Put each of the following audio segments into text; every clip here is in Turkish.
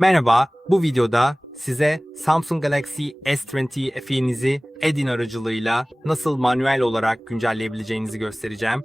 Merhaba, bu videoda size Samsung Galaxy S20 FE'nizi Edin aracılığıyla nasıl manuel olarak güncelleyebileceğinizi göstereceğim.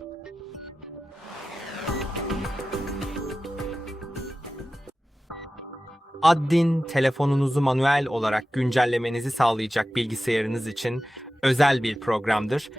Addin telefonunuzu manuel olarak güncellemenizi sağlayacak bilgisayarınız için özel bir programdır.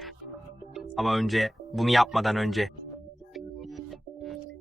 Ama önce bunu yapmadan önce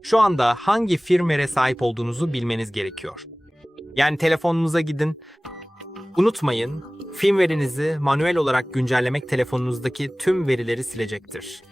şu anda hangi firmware sahip olduğunuzu bilmeniz gerekiyor. Yani telefonunuza gidin. Unutmayın, firmware'inizi manuel olarak güncellemek telefonunuzdaki tüm verileri silecektir.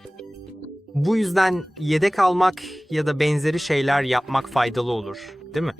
Bu yüzden yedek almak ya da benzeri şeyler yapmak faydalı olur, değil mi?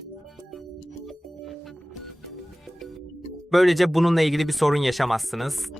Böylece bununla ilgili bir sorun yaşamazsınız.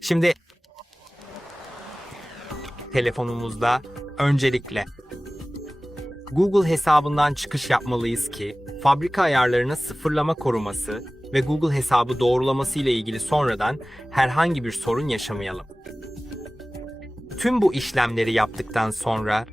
Şimdi telefonumuzda öncelikle Google hesabından çıkış yapmalıyız ki fabrika ayarlarını sıfırlama koruması ve Google hesabı doğrulaması ile ilgili sonradan herhangi bir sorun yaşamayalım. Tüm bu işlemleri yaptıktan sonra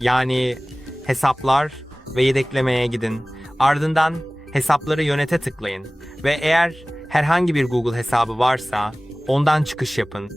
yani hesaplar ve yedeklemeye gidin. Ardından hesapları yönete tıklayın ve eğer herhangi bir Google hesabı varsa ondan çıkış yapın.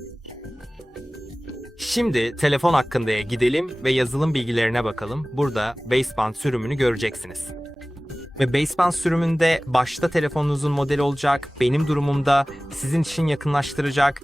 Şimdi telefon hakkındaya gidelim ve yazılım bilgilerine bakalım. Burada baseband sürümünü göreceksiniz. Ve baseband sürümünde başta telefonunuzun modeli olacak, benim durumumda sizin için yakınlaştıracak.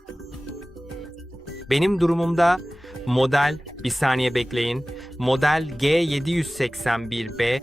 Benim durumumda model, bir saniye bekleyin, model G781B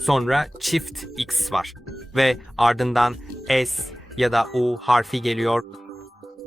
sonra çift X var ve ardından S ya da U harfi geliyor.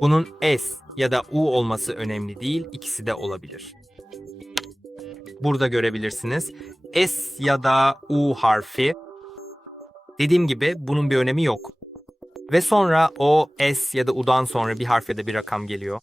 Bunun S ya da U olması önemli değil, ikisi de olabilir. Burada görebilirsiniz. S ya da U harfi. Dediğim gibi bunun bir önemi yok. Ve sonra o S ya da U'dan sonra bir harf ya da bir rakam geliyor.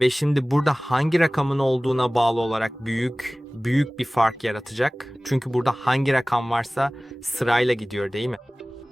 Ve şimdi burada hangi rakamın olduğuna bağlı olarak büyük büyük bir fark yaratacak. Çünkü burada hangi rakam varsa sırayla gidiyor değil mi?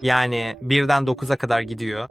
Yani 1'den 9'a kadar gidiyor.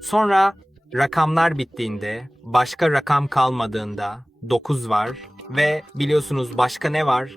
Sonra rakamlar bittiğinde, başka rakam kalmadığında 9 var ve biliyorsunuz başka ne var?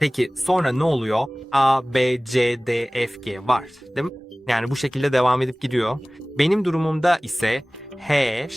Peki sonra ne oluyor? A, B, C, D, F, G var değil mi? Yani bu şekilde devam edip gidiyor. Benim durumumda ise H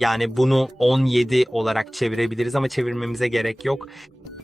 yani bunu 17 olarak çevirebiliriz ama çevirmemize gerek yok.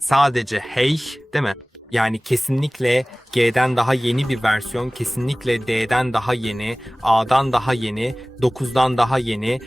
Sadece hey değil mi? Yani kesinlikle G'den daha yeni bir versiyon, kesinlikle D'den daha yeni, A'dan daha yeni, 9'dan daha yeni,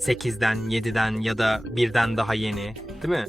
8'den, 7'den ya da 1'den daha yeni, değil mi?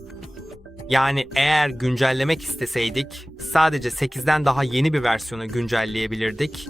Yani eğer güncellemek isteseydik sadece 8'den daha yeni bir versiyonu güncelleyebilirdik.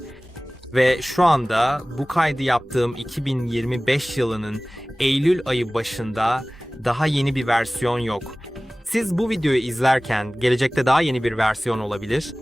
Ve şu anda bu kaydı yaptığım 2025 yılının Eylül ayı başında daha yeni bir versiyon yok. Siz bu videoyu izlerken gelecekte daha yeni bir versiyon olabilir.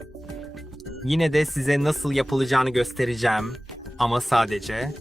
Yine de size nasıl yapılacağını göstereceğim ama sadece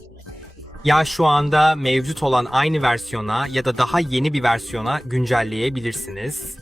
ya şu anda mevcut olan aynı versiyona ya da daha yeni bir versiyona güncelleyebilirsiniz.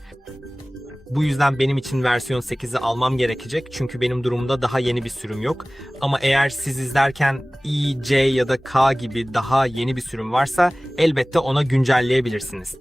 Bu yüzden benim için versiyon 8'i almam gerekecek çünkü benim durumumda daha yeni bir sürüm yok. Ama eğer siz izlerken I, C ya da K gibi daha yeni bir sürüm varsa elbette ona güncelleyebilirsiniz.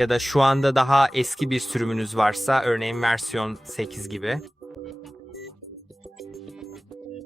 Ya da şu anda daha eski bir sürümünüz varsa örneğin versiyon 8 gibi.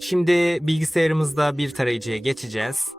Şimdi bilgisayarımızda bir tarayıcıya geçeceğiz.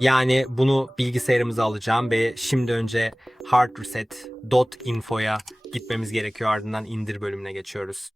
Yani bunu bilgisayarımıza alacağım ve şimdi önce hardreset.info'ya gitmemiz gerekiyor ardından indir bölümüne geçiyoruz.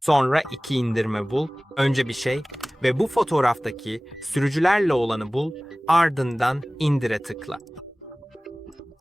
Sonra iki indirme bul. Önce bir şey ve bu fotoğraftaki sürücülerle olanı bul. Ardından indire tıkla.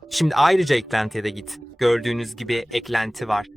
Şimdi ayrıca eklentiye de git. Gördüğünüz gibi eklenti var.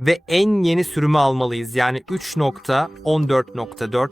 Ve en yeni sürümü almalıyız. Yani 3.14.4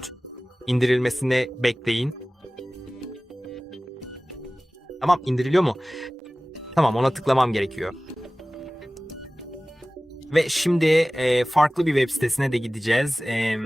indirilmesini bekleyin. Tamam indiriliyor mu? Tamam ona tıklamam gerekiyor. Ve şimdi e, farklı bir web sitesine de gideceğiz. E,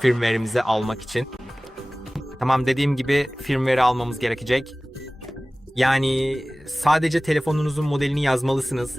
firmware'imizi almak için. Tamam dediğim gibi firmware'i almamız gerekecek. Yani sadece telefonunuzun modelini yazmalısınız.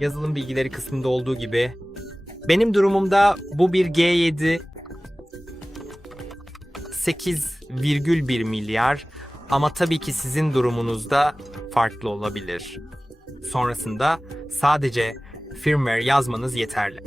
Yazılım bilgileri kısmında olduğu gibi. Benim durumumda bu bir G7 8,1 milyar ama tabii ki sizin durumunuzda farklı olabilir. Sonrasında sadece firmware yazmanız yeterli.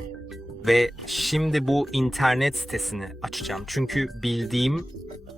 Ve şimdi bu internet sitesini açacağım. Çünkü bildiğim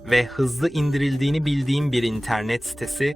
ve hızlı indirildiğini bildiğim bir internet sitesi.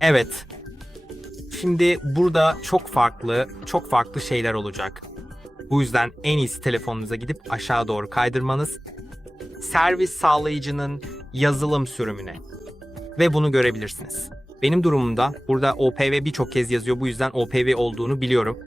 Evet. Şimdi burada çok farklı, çok farklı şeyler olacak. Bu yüzden en iyisi telefonunuza gidip aşağı doğru kaydırmanız. Servis sağlayıcının yazılım sürümüne. Ve bunu görebilirsiniz. Benim durumumda burada OPV birçok kez yazıyor. Bu yüzden OPV olduğunu biliyorum.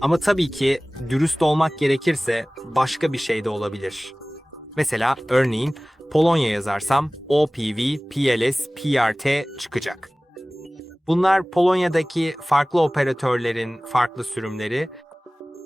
Ama tabii ki dürüst olmak gerekirse başka bir şey de olabilir. Mesela örneğin Polonya yazarsam OPV, PLS, PRT çıkacak. Bunlar Polonya'daki farklı operatörlerin farklı sürümleri.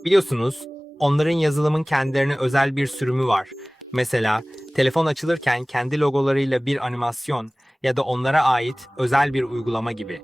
Biliyorsunuz onların yazılımın kendilerine özel bir sürümü var. Mesela telefon açılırken kendi logolarıyla bir animasyon ya da onlara ait özel bir uygulama gibi.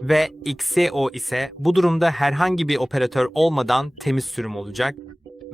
Ve XCO ise bu durumda herhangi bir operatör olmadan temiz sürüm olacak.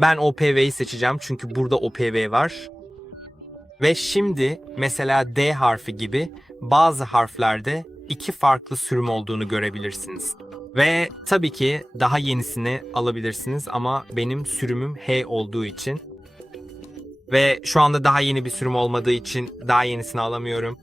Ben OPV'yi seçeceğim çünkü burada OPV var. Ve şimdi mesela D harfi gibi bazı harflerde iki farklı sürüm olduğunu görebilirsiniz. Ve tabii ki daha yenisini alabilirsiniz ama benim sürümüm H olduğu için ve şu anda daha yeni bir sürüm olmadığı için daha yenisini alamıyorum.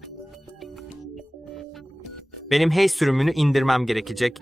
Benim H sürümünü indirmem gerekecek.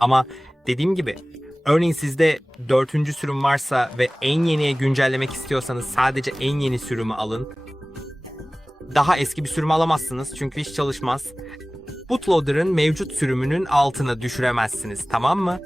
Ama dediğim gibi örneğin sizde dördüncü sürüm varsa ve en yeniye güncellemek istiyorsanız sadece en yeni sürümü alın. Daha eski bir sürüm alamazsınız çünkü hiç çalışmaz. Bootloader'ın mevcut sürümünün altına düşüremezsiniz tamam mı?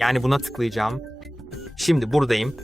Yani buna tıklayacağım. Şimdi buradayım.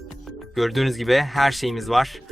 Gördüğünüz gibi her şeyimiz var.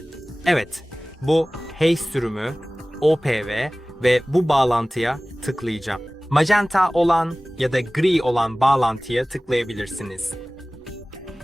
Evet, bu Hey sürümü, OPV ve bu bağlantıya tıklayacağım. Magenta olan ya da gri olan bağlantıya tıklayabilirsiniz.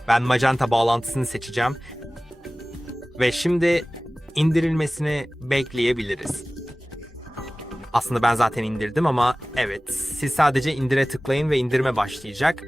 Ben magenta bağlantısını seçeceğim. Ve şimdi indirilmesini bekleyebiliriz. Aslında ben zaten indirdim ama evet siz sadece indire tıklayın ve indirme başlayacak.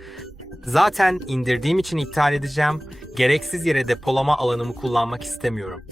Zaten indirdiğim için iptal edeceğim. Gereksiz yere depolama alanımı kullanmak istemiyorum.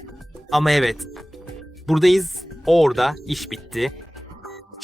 Ama evet, buradayız, orada, iş bitti.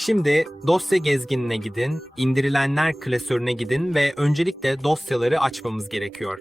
Şimdi dosya gezginine gidin, indirilenler klasörüne gidin ve öncelikle dosyaları açmamız gerekiyor.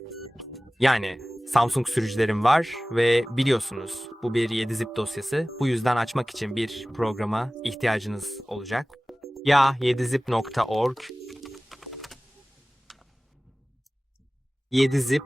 Yani Samsung sürücülerim var ve biliyorsunuz bu bir 7-zip dosyası. Bu yüzden açmak için bir programa ihtiyacınız olacak. Ya 7zip.org 7zip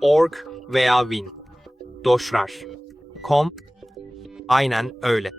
org veya win. Doşrar. Com. Aynen öyle.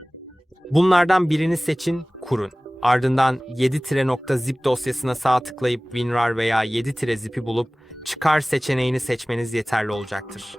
Bunlardan birini seçin, kurun. Ardından 7-zip dosyasına sağ tıklayıp WinRAR veya 7-zip'i bulup çıkar seçeneğini seçmeniz yeterli olacaktır.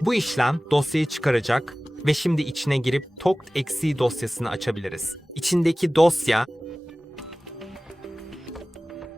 Bu işlem dosyayı çıkaracak ve şimdi içine girip tokt.exe dosyasını açabiliriz. İçindeki dosya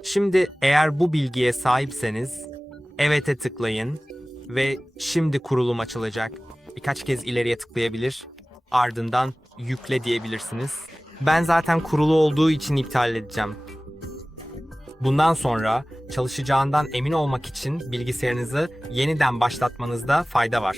Şimdi eğer bu bilgiye sahipseniz evet'e tıklayın ve şimdi kurulum açılacak. Birkaç kez ileriye tıklayabilir. Ardından yükle diyebilirsiniz. Ben zaten kurulu olduğu için iptal edeceğim. Bundan sonra çalışacağından emin olmak için bilgisayarınızı yeniden başlatmanızda fayda var.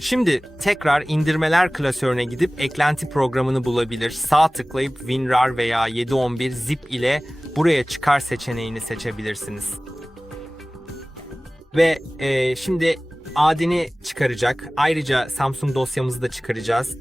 Şimdi tekrar indirmeler klasörüne gidip eklenti programını bulabilir. Sağ tıklayıp WinRAR veya 711 zip ile buraya çıkar seçeneğini seçebilirsiniz. Ve e, şimdi adini çıkaracak. Ayrıca Samsung dosyamızı da çıkaracağız.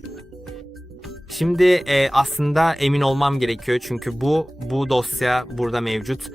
Şimdi e, aslında emin olmam gerekiyor çünkü bu bu dosya burada mevcut.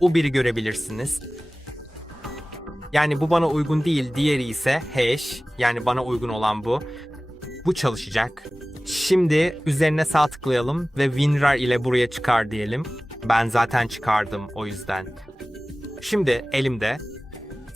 Bu biri görebilirsiniz. Yani bu bana uygun değil, diğeri ise hash. Yani bana uygun olan bu. Bu çalışacak. Şimdi üzerine sağ tıklayalım ve WinRAR ile buraya çıkar diyelim. Ben zaten çıkardım o yüzden. Şimdi elimde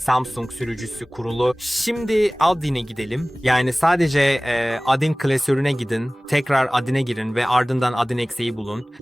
Samsung sürücüsü kurulu. Şimdi Adin'e gidelim. Yani sadece e, Adin klasörüne gidin. Tekrar Adin'e girin ve ardından Adin ekseği bulun.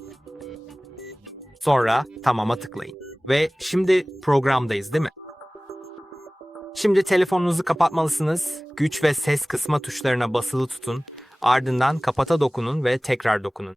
Sonra tamama tıklayın. Ve şimdi programdayız değil mi? Şimdi telefonunuzu kapatmalısınız. Güç ve ses kısma tuşlarına basılı tutun. Ardından kapata dokunun ve tekrar dokunun.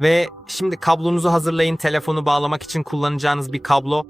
Ve şimdi kablonuzu hazırlayın telefonu bağlamak için kullanacağınız bir kablo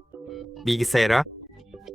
bilgisayara.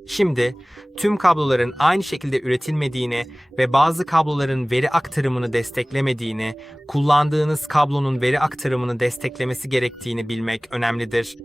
Şimdi tüm kabloların aynı şekilde üretilmediğini ve bazı kabloların veri aktarımını desteklemediğini, kullandığınız kablonun veri aktarımını desteklemesi gerektiğini bilmek önemlidir.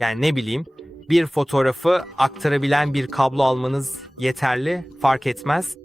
Yani ne bileyim, bir fotoğrafı aktarabilen bir kablo almanız yeterli, fark etmez.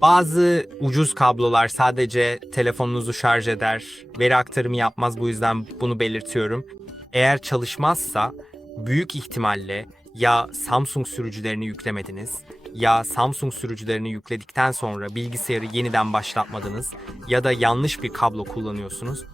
Bazı ucuz kablolar sadece telefonunuzu şarj eder, veri aktarımı yapmaz bu yüzden bunu belirtiyorum. Eğer çalışmazsa büyük ihtimalle ya Samsung sürücülerini yüklemediniz ya Samsung sürücülerini yükledikten sonra bilgisayarı yeniden başlatmadınız ya da yanlış bir kablo kullanıyorsunuz.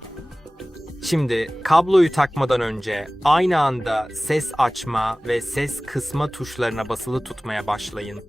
Şimdi kabloyu takmadan önce aynı anda ses açma ve ses kısma tuşlarına basılı tutmaya başlayın.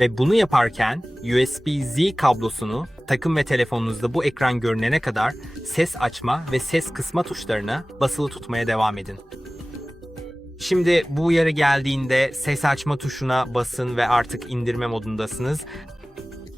Ve bunu yaparken USB-Z kablosunu takım ve telefonunuzda bu ekran görünene kadar ses açma ve ses kısma tuşlarına basılı tutmaya devam edin. Şimdi bu uyarı geldiğinde ses açma tuşuna basın ve artık indirme modundasınız.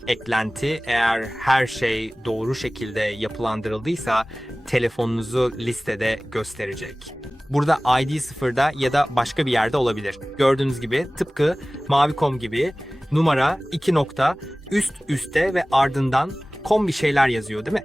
Eklenti eğer her şey doğru şekilde yapılandırıldıysa telefonunuzu listede gösterecek. Burada ID sıfırda ya da başka bir yerde olabilir. Gördüğünüz gibi tıpkı Mavi.com gibi numara 2 nokta üst üste ve ardından com bir şeyler yazıyor değil mi?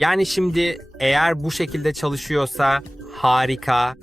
Yani şimdi eğer bu şekilde çalışıyorsa harika.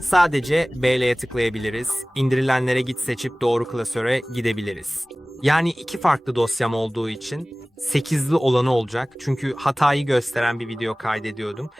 Sadece BL'ye tıklayabiliriz. İndirilenlere git seçip doğru klasöre gidebiliriz. Yani iki farklı dosyam olduğu için 8'li olanı olacak. Çünkü hatayı gösteren bir video kaydediyordum.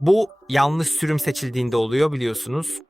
Bu yanlış sürüm seçildiğinde oluyor biliyorsunuz.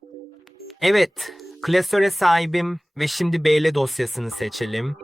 Evet, klasöre sahibim ve şimdi BL dosyasını seçelim.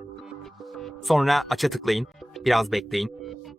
Sonra aça tıklayın. Biraz bekleyin.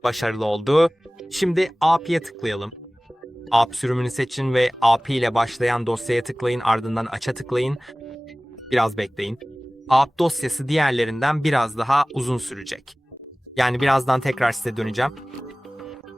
Başarılı oldu. Şimdi AP'ye tıklayalım. AP sürümünü seçin ve AP ile başlayan dosyaya tıklayın ardından aça tıklayın. Biraz bekleyin. AP dosyası diğerlerinden biraz daha uzun sürecek. Yani birazdan tekrar size döneceğim.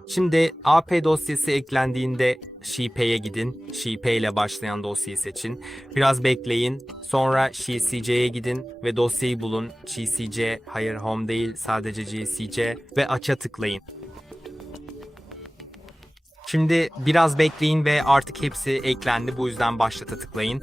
Şimdi AP dosyası eklendiğinde ShePay'e gidin. ShePay ile başlayan dosyayı seçin. Biraz bekleyin. Sonra SheCJ'ye gidin ve dosyayı bulun. SheCJ, hayır home değil sadece GCC ve aça tıklayın. Şimdi biraz bekleyin ve artık hepsi eklendi. Bu yüzden başlata tıklayın.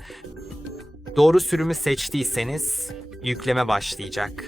Doğru sürümü seçtiyseniz yükleme başlayacak.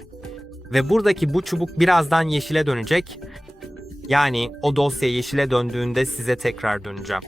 Ve buradaki bu çubuk birazdan yeşile dönecek. Yani o dosya yeşile döndüğünde size tekrar döneceğim.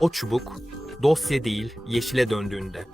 O çubuk dosya değil yeşile döndüğünde.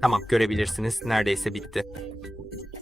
Tamam görebilirsiniz neredeyse bitti.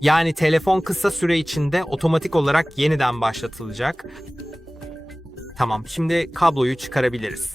Yani telefon kısa süre içinde otomatik olarak yeniden başlatılacak. Tamam, şimdi kabloyu çıkarabiliriz.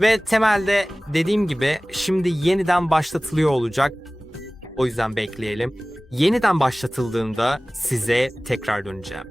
Ve temelde dediğim gibi şimdi yeniden başlatılıyor olacak. O yüzden bekleyelim. Yeniden başlatıldığında size tekrar döneceğim.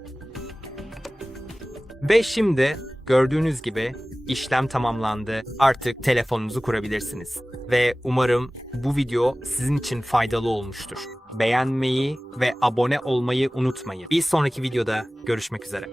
Ve şimdi gördüğünüz gibi işlem tamamlandı. Artık telefonunuzu kurabilirsiniz. Ve umarım bu video sizin için faydalı olmuştur. Beğenmeyi ve abone olmayı unutmayın. Bir sonraki videoda görüşmek üzere.